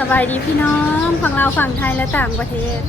สบายดีพี่น้องฝั่งลาวฝั่งไทยและต่างประเทศ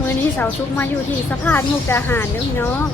มื้อนี้สาวซุกมาอยู่ที่สะพานมุกดาหารเด้อพี่น้อง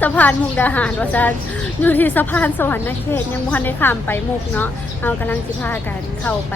สะพานมุกดาหารว่าซั่นอยู่ที่สะพานสวรรค์เขตยังบ่ทันได้ข้ามไปมุกเนาะเอากำลังสิพากันเข้าไป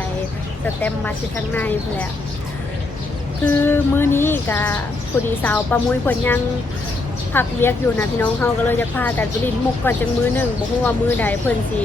สแตมป์บัตรข้างในพุ่นแหละคือมื้อนี้กับผู้ดีสาวประมุยเพิ่นยังพักเวียกอยู่นะพี่น้องเฮาก็เลยจะพากันไปลินมุกก่อนจังมื้อหนึงบ่ฮู้ว่ามือใดเพิ่อนสิ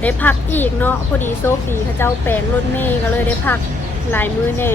ได้พักอีกเนาะพอดีโซฟีเขาเจ้าแปลงรถเมย์ก็เลยได้พักหลายมื้อแน่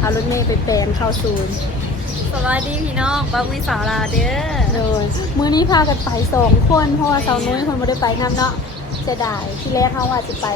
เอารถเมย์ไปแปลงเข้าศูนย์สวัสดีพี่น้องป้ามีสาวลาเด้อเลยมื้อนี้พากันไปสองคนเพราะว่าสาวนุ้ยเพิ่นบ่ได้ไปนํเนาะเสียดายที่แรกเฮาว่าสิไป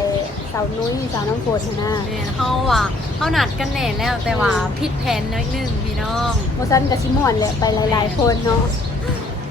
สาวนุ้ยสาวน้ำฝนหั้นนะแม่นเฮาว่าเฮานัดกันแน่แล้วแต่ว่าผิดแผนน้อยหนึงพี่น้องโมซันกับชิมอนแหละไปหลายๆคนเนาะ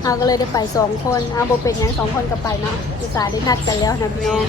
เอาก็เลยได้ไปสองคนเอาโบเป็นหยังสองคนก็ไปเนาะอุตส่าห์ได้นัดกันแล้วนะพี่น้อง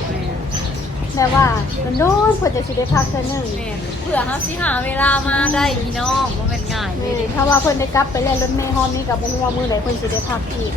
แต่ว่ามันโน้นเพื่อจะสิได้พักเท่านึงแม่นเผื่อเฮาสิหาเวลามาได้พี่น้องบ่แม่นง่ายเลยเด้ถ้าว่าเพิ่นได้กลับไปเล่นรถเมล์ฮอมนี่กับบ่ฮู้ว่ามื้อไหนเพิ่นสิได้พักอีก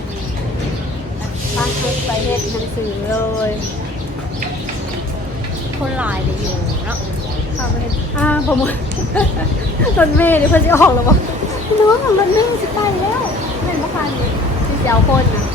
พักเฮ็ดไปเฮ็ดหนังสือเลย คนหลายเลยอยู่เนาะค่ะไปเฮ็ดอ่าผมว่ารถเมล์นี่เพิ่นสิออกแล้วบ่น้องรถเมล์สิไปแล้วแม่นบ่คันนี่ สิสิเอาคนนะ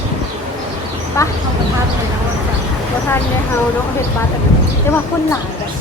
ปะเอาไปพักเลยเนาะจ้ะบ่ทันได้เฮาเนาะเฮ็ดบัตรอันนี้แต่ว่าคนหลายแบบ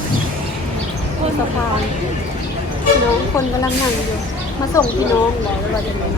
ที่สะพานน้องคนกำลังนั่งอยู่มาส่งพี่น้องบอกเลยว่าจะนเนา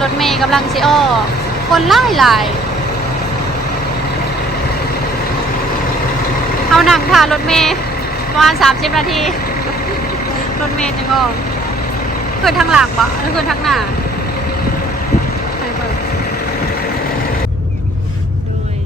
รถเมย์กำลังสิอ้อคนไล่หลายเอาหนังถ่ารถเมย์ประมาณสามสิบนาที รถเมย์จะงอขึ้นทางหลังปะหรือขึ้นทางหน้าไปเปิด โดย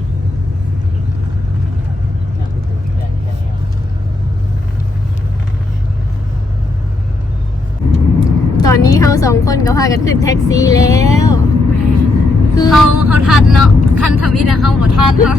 ตอนนี้เขา สองคนก็พากันขึ้นแท็กซี่แล้วแม่คือเฮาเฮาทันเนาะคันทวิตอะเฮาบ่ทันเนาะ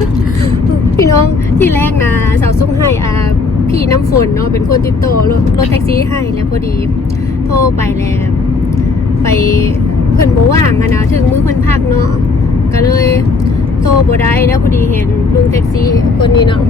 พี่น้องที่แรกนะสาวซุกให้อ่าพี่น้ำฝนเนาะเป็นคนติดต่อรถรถแท็กซี่ให้แล้วพอดี โทรไปแล้ว ไปเพิ่นบ่ว่างอะนะถึงมือเพิ่นพักเนาะก็เลยโทรบ่ได้แล้วพอดีเห็นลุงแท็กซี่คนนี้เนาะ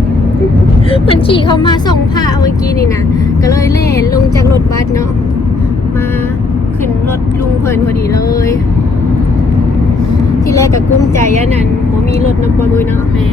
เพิ่นขี่เข้ามาส่งผ้าเมื่อกี้นี่นะก็เลยเล่นลงจากรถบัสเนาะมา ขึ้นรถลุงเพลินพอดีเลย ที่แรกก็กุ้มใจย่านั้นผมมีรถนำบ่มือเนะแม่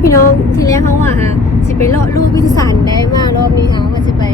พี่น้องที่แรกเขาว่าฮะสิไปเลาะลูกวินสันได้มากรอบนี้ฮะว่าสิไป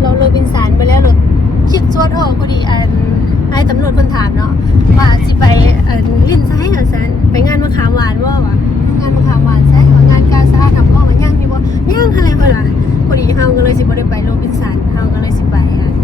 เลาะลูกวินสันไปแล้วรถ คิดสวดออพอดีอันไอ้ตำรวจเพิ่นถามเนาะว่าสิไปอันลิ้นซ้ายเหรอแซนไปงานมะขามหวานว่าวะงานมะขามหวานใช่ว่างานกาซาทำพ่อมาย่างมีบ่ย่างอะไรเพล่ะพอดีเฮาก็เลยสิบ่ได้ไปโรบินสันเฮาก็เลยสิไป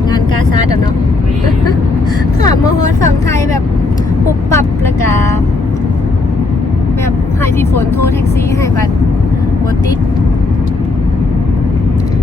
งานกาซาดอกเนาะแม่นขับมาฮอดฝั่งไทยแบบปุบปับแล้วก็แบบให้พี่ฝนโทรแท็กซี่ให้บัตรบติด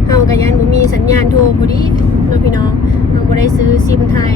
เฮากับยันบ่มีสัญญาณโทรบ่ดีเนาะพี่น้องเฮาบ่ได้ซื้อซิมไทย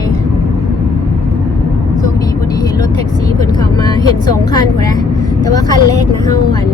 โชคดีบ่ดีเห็นรถแท็กซี่เพิ่นเข้ามาเห็นสองคันพุ่นแหละแต่ว่าคันแรกนะเฮาอัน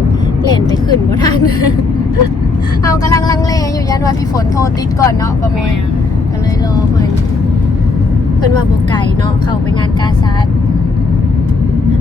เล่นไปขึ้นบ่ทันเฮากำลังลังเลอยู่ยันว่าพี่ฝนโทรติดก่อนเนาะประมาณก็เลยรอเพิ่นเพิ่นว่าบ่ไก่เนาะเข้าไปงานกาซาด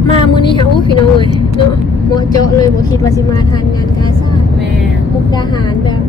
มามื้อนี้ฮะอู้พี่น้องเอ้ยเนาะเหมาะเจาะเลยบ่คิดว่าสิมาทานงานกาซาดแม่นมุกดาหารแบบ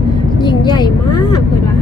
ยิ่งใหญ่มากเพิ่นว่า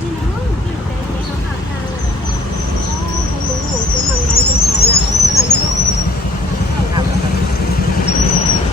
พี่น้องตื่นเต้นที่เขาพาทางเขารู้ของคือทางไหนมันขายหลังคันเนาะ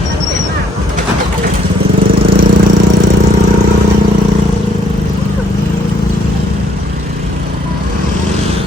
ตั้งแต่มาก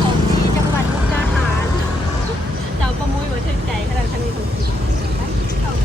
ของดีจังหวัดมุกดาหารเจ้าประมุยบ่ถึงใจขนาดคันนี้ของจริง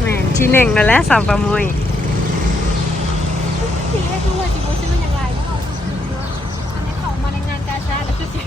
แม่นที่หนึ่งนั่นแหละสาวประมุย ทีแรกรู้ว่าสิบซื้ออย่างไรเพราะเราซื้อเนาะอันนี้เขามาในงานกาชาดแล้วคือสิ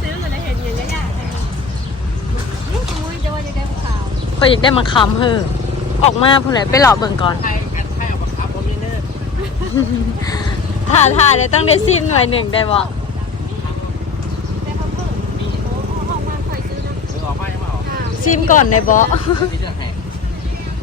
ซื้อมาแล้วเห็นอย่างนี้ยากเลยนี่ขโมยจะว่าจะได้ขาว ก็ อยากได้มาคำเฮอออกมาผู้ใดไปหลอกเบิ่งก่อนใช่กันใช่เอามาครับผมมีเนิร์ดถ่าถ่าเดี๋ยวต้องได้ซิมหน่อยหนึ่งได้บ่แต่เขาเพิ่มโอ้โหรือออกมายังไม่ออกซิมก่อนได้บ่มีเรื่องแห่ง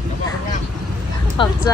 แล้วบอกง่ายขอบใจ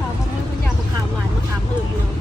ขาวขโมยมันอยากมะขามหวานมะขามเพิ่มเนาะ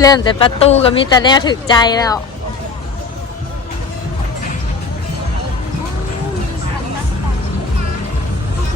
เริ่มแต่ประตูก็มีแต่แนวถึกใจแล้ว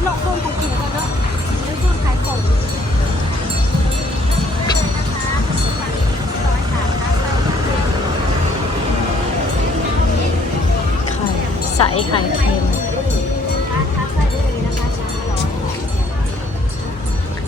เลาะโซนของกินก่อนเนาะแล้วโซนขายของไข่ใสไข่เค็ม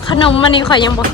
ขนมมันนี่ขอยยังบอก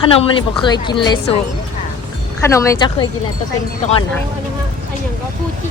ขนมมันนี่บอกเคยกินเลยสู ขนมเองจะเคยกินแล้วแต่เป็นก้อนนะ อันนี้ก็พูดที่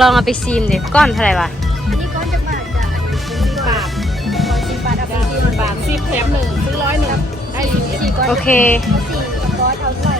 ลองเอาไปซีมด็ก้อนเท่าไหร่วะอันนี้ก้อนจะบาทจ้ะอันนี้เป็นบาทก้อนสิบบาทเอาไปสี่บาทสิบแถมหนึ่งซื้อร้อยหนึ่งได้สี่สี่ก้อนโอเคเอาสี่ก้อนเอาเท่าไหร่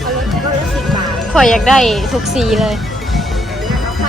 เอาลดก้อนละสิบบาทข่อยอยากได้ทุกสีเลย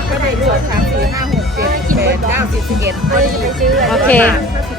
ก็ได้รวมสามสี่ห้าหกเจ็ดแปดเก้าสิบสิบเอ็ดก็จะไปซื้อโอเค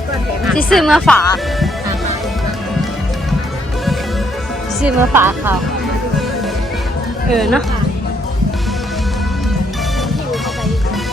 ก้อนแถมที่ซื้อมาฝาซื้อเมาฝาเขาเออเนาะ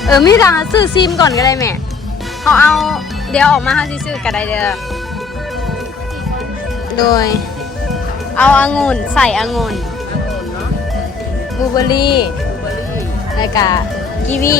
เออมีทางซื้อซิมก่อนก็ได้แม่เขาเอาเดี๋ยวออกมาเขาสิซื้อก็ได้เด้อโดย เอาองุ่นใส่องุ่นบลูเบอร์รี่แล้วก็กีวี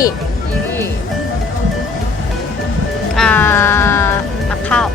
อ่า มะพร้าว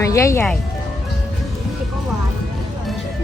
น่อยใหญ่ที่ก็หวาน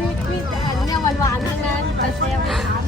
มีมีแต่อันเนี้ยหวานๆทั้งนั้นไปเซลล์นะคะ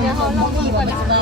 เดี๋ยวเขาลองกินก่อนนะคะ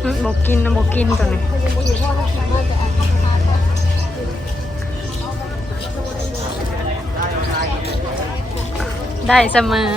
ๆอืมบอกกินนะบอกกินตัวนี้ ได้เสมอ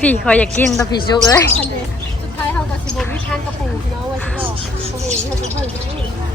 พี่ขอยอยากกินแตัวพี่จุกเอ้ยทันเดสุดท้ายเขากับสิบวิทานกระปูพี่น้องไว้ที่หลอกเขาเองเขาจะเพิ่มจะไม่เห็นค่ะ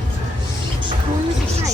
อุ้ยสิไข่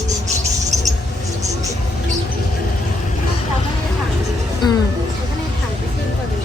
เราก็เลยถังอืมเราก็เลยถังไปซิมก่อนเลย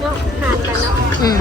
เนาะห่างกันเนาะอืม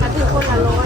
ก็คือคนละร้อยสามสิบร้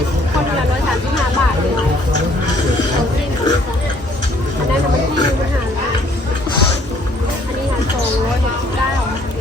อยคนละร้อยสามสิบห้าบาทเลยเอาซิมของนี่จ้ะอันนั้นมันที่มันหาแล้วอันนี้หาสองร้อยหกสิบเก้า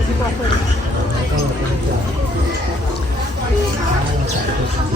ดีกวเพิ่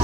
ม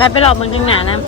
ไปไปหลอกเมืองข้างหน้านะ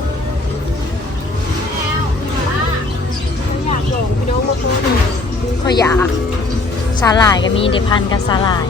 อยากลองพี่น้องมาคุยขอยากสาหร่ายก็มีเดพันกับสาหร่าย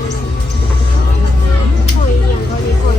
หอยอย่างก็มีหอย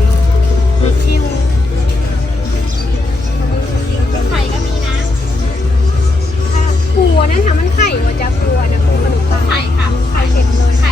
คิวไข่ก็มีนะปูนั่นค่ะมันไข่ว่าจะปูนะปูขนมปังไข่ค่ะไข่เต็มเลยไข่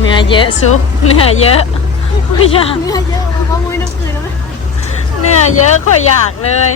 เนื้อเยอะซุปเนื้อเยอะขอยอยากเนื้อเยอะเพรามุ้ยน้ำคืนแล้วไหมเนื้อเยอะขอยอยากเลย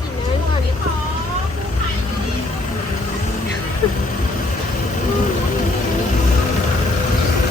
กินเนื้อก่อนดิต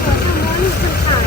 ัวแซลมอนคือขาย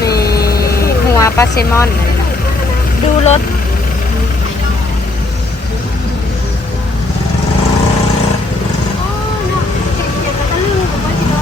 มีหัวปลาเซมอนอะไรนะดูรส อ๋อเนาะเด็กๆก็ลืมกับว่าจิโร่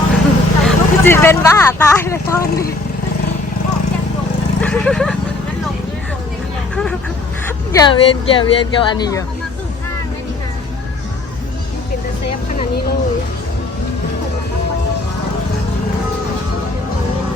จิ เป็นบ้าตายเลยตอนนี้มันหลงด้วยหลงเนี่ยอย่าเวียนอย่าเวียนกับอันนี้อยู่มาตื่นข้างเลยนี่นะเป็นแต่เซฟขนาดนี้เลย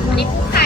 อันนี้ไข่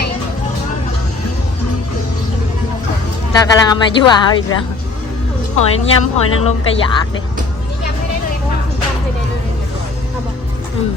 เรากำลังเอามายั่วเอาอีกแล้ว หอยยำหอยนางรมกระยากเลยนี่ยำไม่ได้เลยเพราะว่าคุณจำไปได้เลยเอาบอกอืม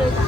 เลยจ้ะ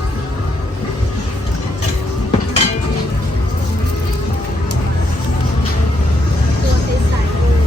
ตัวใสๆเลย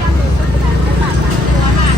ยำเลยก็กระดาษกระดาษละตัวค่ะ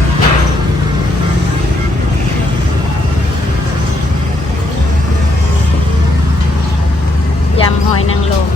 ยำหอยนางรม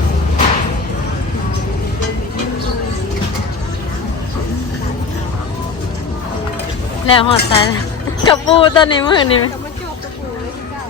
แล้วหอดตายแล้ว กับปูตัวนี้มือนี่ไหมจะมาจบกระปูเลยที่เก้า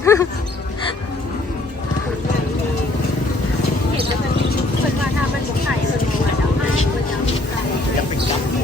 เห็นจะเป็นเพิ่นว่าถ้ามันบกไข่เพิ่นบอกว่าจะเอาให้เพิ่นไข่จะเป็นกับท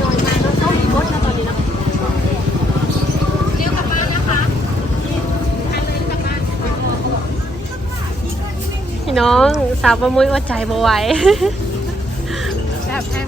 ยอยมาแล้วต้องลดนะตอนนี้เนาะเรียกกลับบ้านนะคะทานเลยกับบ้านพี่น้องสาวประมุยอดใจบ่ไหว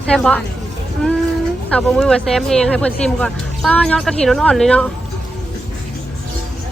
แซมบ่อืมสาวประมุยว่าแซมเองให้เพิ่นซิมก่อนป้ายอดกระถิ่นอ่อนๆเลยเนาะ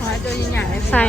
หอยตัวใหญ่ๆเลยใส่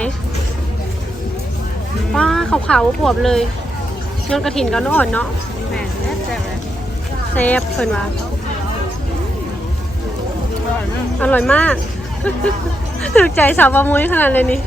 ป้าขาวๆอวบๆเลยยอดกระถิ่นกันอ่อนๆเนาะแม่แซ่บแซ่บเลยแซฟเพิ่นว่าอร่อยมากถูกใจสาวประมุยขนาดเลยนี่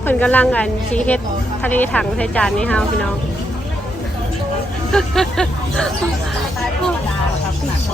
เพิ่นกำลังอันชีเฮ็ดทะเลถังใส่จานนี่ฮาวพี่น้อง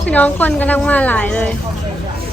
พี่น้องคนกำลังมาหลายเลย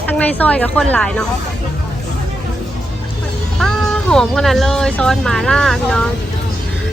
ทั้งในซอยกับคนหลายเนาะป้าหอมขนาดเลยซอสหมาล่าพี่น้อง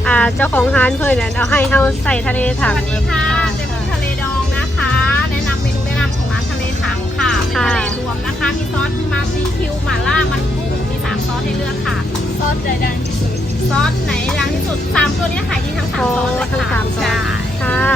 อ่าเจ้าของร้านเพื่อนเนี่ยเอาให้เฮาใส่ทะเลถังสวัสดีค่ะเต็มทะเลดองนะคะ แนะนำเมนูแนะนำของร้านทะเลถังค่ะเป็นทะเลรวมนะคะ มีซอสมาซีคิวหม่าล่ามันกุ้งมีสามซอสให้เลือกค่ะ ซอสใดดังที่สุด ซอสไหนดังที่สุดสามตัวนี้ขายดีทั้งสามโอ้ซอสเลยทั้งค่ะสา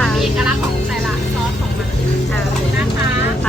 มซอสใช่ค่ะมีเอกลักษณ์ของแต่ละซอสของมันค่ะนะคะไป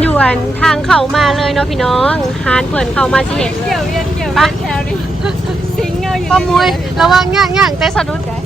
อยู่อันทางเข้ามาเลยเนาะพี่น้องฮานเพื่อนเข้ามาสิเห็นเลยเกี่ยวเวียนเกี่ยวปะแถวนี้ซิงเงาอยู่ป้ามุยระวังย่างย่างเตะสะดุดได้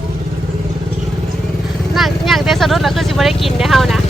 ย่างย่างเตะสะดุดแล้วคือสิบ่ได้กินได้อเฮานะ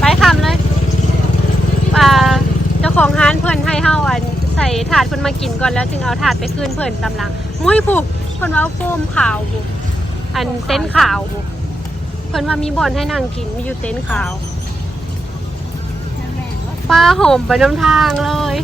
ไปคำเลยอ่าเจ้าของร้านเพื่อนให้เฮาอันใส่ถาดเพิ่นมากินก่อนแล้วจึงเอาถาดไปคืนเพิ่นตำหลังมุ้ยผูกเพิ่นว่าเอาโฟมขาวบุ อันเต็นท์ขาวบุเพิ่นว่ามีบ่อนให้นั่งกินมีอยู่เต็นท์ขาวป้าหอมไปน้ำทางเลย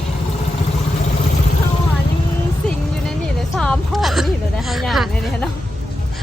ซิงอยู่ในนี่เลยซ้อมพอดนี่เลยนะเขาอย่างในนี้เนาะ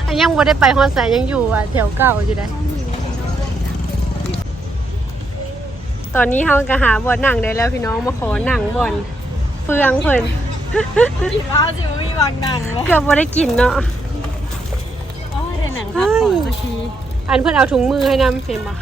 อันยังบ่ได้ไปฮอนแสนยังอยู่อะแถวเก่าอยู่ได้ตอนนี้เฮาก็หาบ่อนหนังได้แล้วพี่น้องมาขอหนังบ่อนเฟืองเพิ่นคิดว่าจะมีวางดังเลยเกือบบ่ได้กินเนาะโอ้ ยได้หนังพักผ่อนสักทีอันเพิ่นเอาถุงมือให้นำเห็นบ่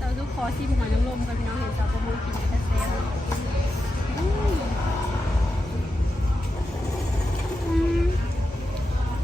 เราทุกคอชิมหอยน้ำลมกันพี่น้องเห็นสาวประมูลกินแค่เซฟ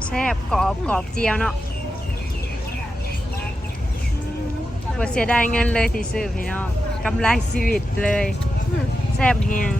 แซ่บกรอบกรอบเจียวเนาะบ่เสียดายเงินเลยที่ซื้อพี่น้องกำไรชีวิตเลยอืมแซ่บแฮง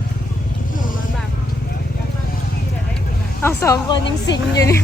หนูมาแบบเอาสองคนยังสิงอยู่นี่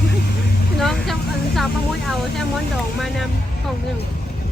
น้องจะอันสาวประมุยเอาแซลมอนดองมานำของหนึ่ง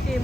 ชิม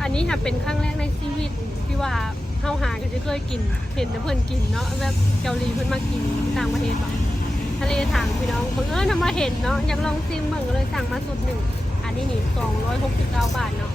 อันนี้ค่ะเป็นครั้งแรกในชีวิตที่ว่าเฮาหาก็จะเคยกิน เห็นแต่เพื่อนกินเนาะแบบเกาหลีเพื่อนมากินต่างประเทศแบบทะเลถางพี่น้องบังเอิญทำมาเห็นเนาะอยากลองซิมบิ่งก็เลยสั่งมาสุดหนึ่ง อันนี้นี่สองร้อยหกสิบเก้าบาทเนาะ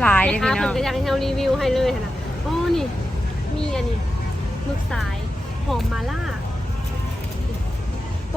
หลายเลยพี่น้เพิ่อนงก็อยากให้เรารีวิวให้เลยนะโอ้นี่ มีอันนี้มึกสายหอมมาล่า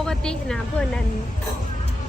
กตินะเพื่อนนั้น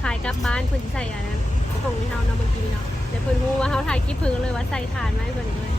ขายกลับบ้านเพื่อนใส่อันนั้นของที่เฮาเนาะเมื่อกี้เนาะแต่เพื่อนรู้ว่าเฮาถ่ายกิ๊บเพิ่งเลยว่าใส่ทานไหมเพื่อนเลย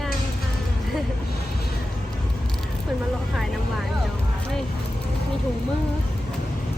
ยังค่ะเพื่อนมาเลาะขายน้ำหวานจ้าเฮ้ยมีถุงมือ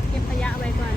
เก็บขยะไว้ก่อน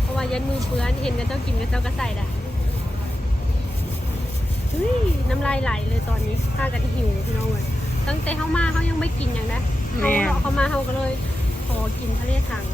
เพราะว่ายันมือเปื้อนเห็นกันเจ้ากินกันเจ้าก็ใส่ได้เฮ้ยน้ำลายไหลเลยตอนนี้ข้ากันหิวพี่น้องเลยตั้งแต่เข้ามาเขายังไม่กินอย่างนะ เขาเลาะเข้ามาเขาก็เลยขอกินทะเลถัง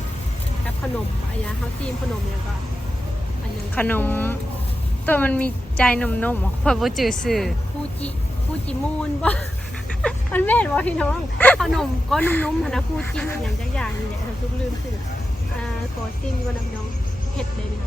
กับขนมอะไรนะเขาซีมขนมเนี่ยก็อันหนึงขนม ตัวมันมีใจนมๆอะเพอบ่จือสื่อฟูจิฟูจิมูนว่ามันแม่นว่าพี่น้องขนมก็นุ่มๆค่ะนะฟูจิมอย่างจักอย่างนี่แหละทุกลืมสื่ออ่าขอซิมก่อนนะพี่น้องเผ็ดเลยเนี่ย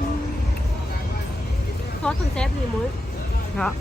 อืมซอสตุนแซ่บดีมั้ยเนาะ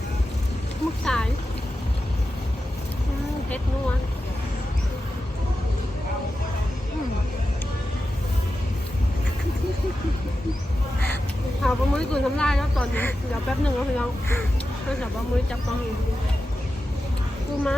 มึกสายอืม เผ็ดนัวอืมหาปลาหมึกกุนน้ำลายแล้วตอนนี้ เดี๋ยวแป๊บหนึ่งแล้วพี่น้องก็จับปลาหมึกจับปลาหมึกดูมา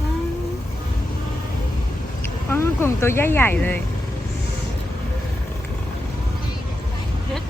อืมอือกลุ่มตัวใหญ่ๆเลยเผ็ด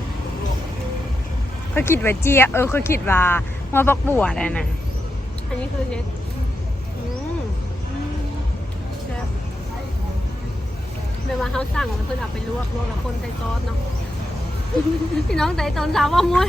เขาคิดว่าเจียเออเขาคิดว่าว่าบักบัวนั่นน่ะ อันนี้คือเผ็ดอืมอืมแซ่บแบบว่าเขาสั่งแล้วเพื่อนเอาไปลวกลวกแล้วคนใส่ซอสเนาะพี่น้องใส่ตอนสาวปลาหมึก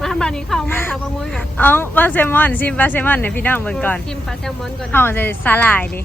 มาบานนี้เข้ามาสาวปลาหมึกกับเอาปลาแซลมอนซิมปลาแซลมอนเนี่ยพี่น้องเบิ่งก่อนชิมปลาแซลมอนก่อนนะเฮาใส่สาหร่ายดิ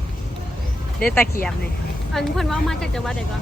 เด้ตะเกียบนี่อันเพื่อนว่ามาจากจังหวัดไหนก่อน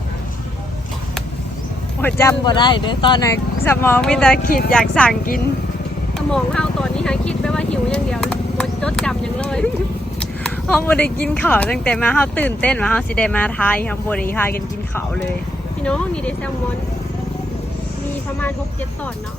โอ้จำบ่ได้เด้อตอนนั้นสมองมีแต่คิดอยากสั่งกิน สมองเข้าตอนนี้ฮะคิดไปว่าหิวอย่างเดียวหมดจดจำอย่างเลย เฮาบ่ได้กินข้าวตั้งแต่มาเฮาตื่นเต้นว่าเฮาสิได้มาไทยเฮาบ่ได้พากันกินข้าวเลย พี่น้องนี่ได้แซลมอน มีประมาณหกเจ็ดตอนเนาะ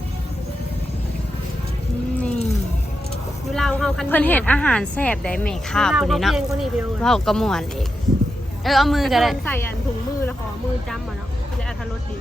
นี่อยู่ลาวเฮาคันเพิ่นเห็นอาหารแซ่บได้แม่ค้าอยู่ลาวพุ่นเขานี่เนาะเพลงกว่านี้พี่น้องเว้ากระม่วนอีกเออเอามือก็ได้เพิ่นใส่อันถุงมือแล้วขอมือจำอะเนาะจะอัธรสดี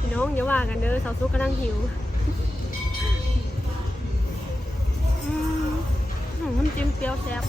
พี่น้องอย่าว่ากันเด้อสาวซุกกำลังหิวอืมอืมน้ำจิ้มเปรี้ยวแซ่บ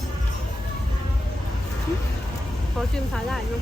ขอชิมสาหร่ายดู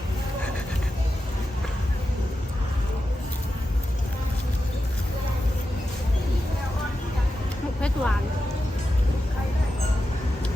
หมึกเพชรหวาน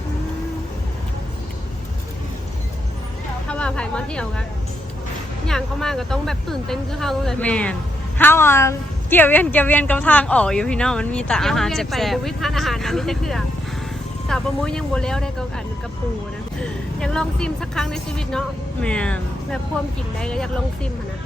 อืมถ้าว่าไผ่มาเที่ยวกันอย่างเข้ามาก็ต้องแบบตื่นเต้นคือเขาเลยแม่นเฮาอะเกี่ยวเวียนเกี่ยวเวียนกับทางออกอยู่พี่น้องมันมีแต่เดี๋อายวหารเรียแซ่นไปบบุวิทานอาหารอันนี้จะคือ สาวประมุยยังโบแล้วได้ก็อันกระปูนะอยากลองซิมสักครั้งในชีวิตเนาะๆแม่นแบบความจริงได้ก็อยากลองซิมอะนะ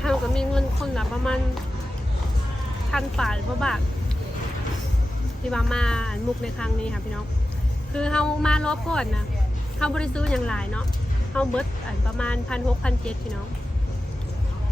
ทางก็มีเงินคนละประมาณพันฝ่าหรือพบาทที่ว่ามาอันมุกในครั้งนี้ค่ะพี่น้องคือเฮามารอบก่อนนะเฮาบริซื้ออย่างหลายเนาะเฮาเบิดอันประมาณพันหกพันเจ็ดพี่น้อง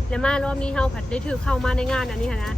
แล้วมารอบนี้เฮาผัดได้ถือเข้ามาในงานอันนี้ค่ะนะ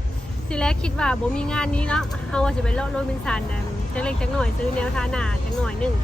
ทีแรกคิดว่าบ่มีงานนี้เนาะเฮาว่าจะไปเลาะโรบินสันนะจักเล็กจักหน่อยซื้อแนวทาหนาจักหน่อยหนึ่ง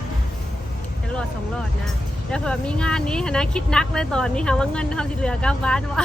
จักหลอดสองหลอดนะแล้วพอมีงานนี้นะคิดนักเลยตอนนี้ค่ะว่าเงินเฮาสิเหลือกับบ้านวะ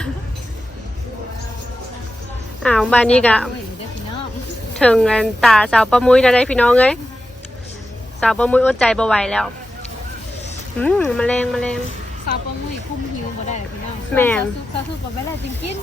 อ้าวบ้านนี้ก็ถึงกันตาสาวประมุยแล้วได้พี่น้องเอ้ยสาวประมุยอดใจบ่ไหวแล้วอืมแมลงแมลงซาวปลาหมึกคุ้มหิวบ่ได้พี่น้อง แม่นซาซุปบ่ได้จริงกิน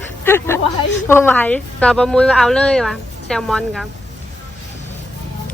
บ่ไหวบ่ไหวสาวประมุยก็เอาเลยว่ะแซลมอนครับ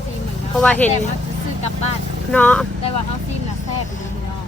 ซีมหมือนเพราะว่าเห็น แต่ว่าซื้อกลับบ้าน เนาะแต่ว่าเฮาซีมน่ะแซ่บอยู่พี่น้อง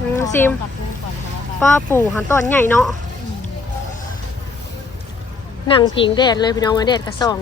อืมซิมขอลองกับปูก่อนก็แล้วกันป้าปู่หันตอนใหญ่เนาะอืมหนังผิงแดดเลยพี่น้องเอ้ยแดดกระส่อง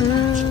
อืม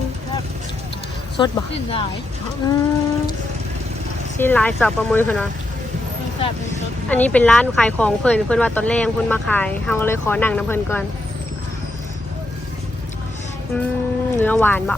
สดบ่สิ้นหลายอืมซีลายสาวประมุยเพิ่นว่าเป็นแซ่บเป็นสดอันนี้เป็นร้านขายของเพิ่นเพิ่นว่าตอนแรกเพิ่นมาขายเฮาก็เลยขอนั่งน้ำเพิ่นก่อนอืมเนื้อหวานบ่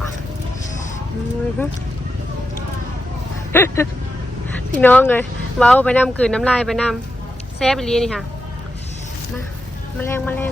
พี่น้องเลยเว้าไปนำกืนน้ำลายไปนำแซ่บไปลีนี่ค่ะมาแมลงแมลง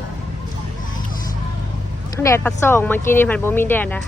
แดดพัดส่องเมื่อกี้นี่ผันโบมีแดดนะ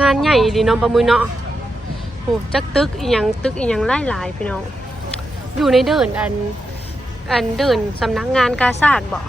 งานใหญ่ดีน้องประมุยเนาะโหจักตึกอีหยังตึกอีหยังหลายหลายพี่น้อง อยู่ในเดินอัน อันเดินสำนักงานกาซาดบ่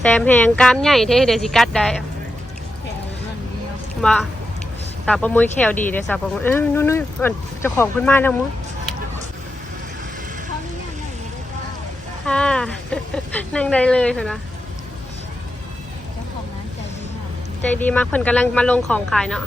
แซมแหงกล้ามใหญ่เท่เดยวสิกัดได้บ่สาวประมุยแขวดีเด้สาวประมุยเอ้ยนู่นนู่นอันเจ้าของเพิ่นมาแล้วมุ้ยค่ะนั่งได้เลยเถอะนะเจ้าของร้านใจดีมากใจดีมากเพิ่นกำลังมาลงของขายเนาะ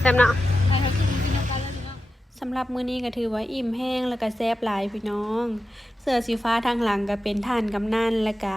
แซมเนาะใครเขากินกินน้ำกันแล้วพี่น้องสำหรับมื้อนี้ก็ถือว่าอิ่มแห้งแล้วก็แซ่บหลายพี่น้อง เสื้อสีฟ้าทางหลังก็เป็นท่านกำนันแล้วก็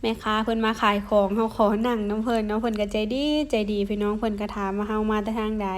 แม่ค้าเพิ่นมาขายของเฮาขอนั่งน้ำเพิ่นเนาะเพิ่นก็ใจดีใจดีพี่น้องเพิ่นก็ถามว่าเฮามาแต่ทางใด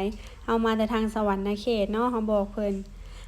เฮามาแต่ทางสวรรค์นะเขตเนาะเฮาบอกเพิ่น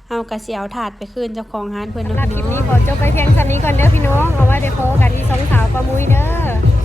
เฮาก็สิเอาถาดไปคืนเจ้าของร้านเพิ่นเนาะสำหรับพี่คลิปน้อนี้งขอจบไปเพียงเท่านี้ก่อนเด้อพี่น้องเอาไว้เดี๋ยวพบกันที่สองสาวประมุยเด้อ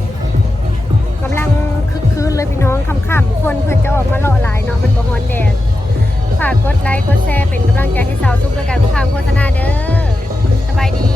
น้องคำข้คนเพื่อนจะออกมาเลาะหลายเนาะมันบ่ฮ้อนแดดฝากกดไลค์กดแชร์เป็นกำลังใจให้สาวทุกด้วการข้ามโฆษณาเด้อสบายดี